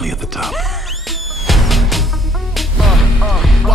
family at the top.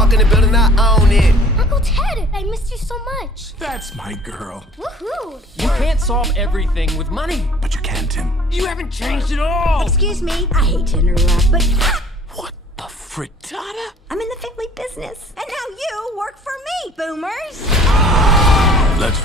The building, I own it. Uncle Ted, I missed you so much. That's my girl. Woohoo! You can't solve everything with money. But you can, Tim. You haven't changed at all. Excuse me. I hate to interrupt, but. Ah! What the frittata? I'm in the family business. And now you work for me, boomers. Ah!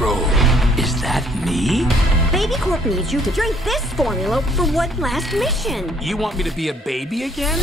Is that me? Baby Corp needs you to drink this formula for one last mission. You want me to be a baby again?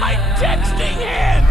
My texting hand!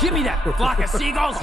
Give me that flock of seagulls.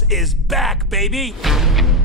Hey! The boss is back, baby!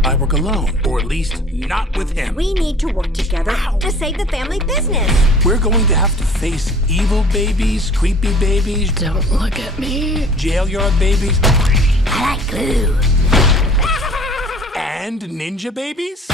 I work alone, or at least not with him. We need to work together to save the family business. We're going to have to face evil babies, creepy babies, Don't look at me. jail yard babies, I like glue. and ninja babies?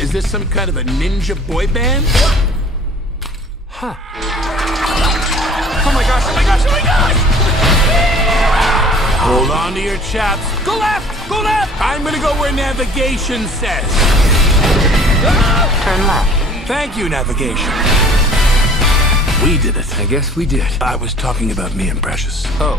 Is this some kind of a ninja boy band? Huh. Hold on to your chaps. Go left, go left! I'm gonna go where navigation says. Turn left. Thank you, navigation. We did it. I guess we did. I was talking about me and Precious. Oh.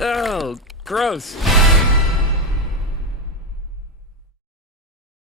Oh, gross.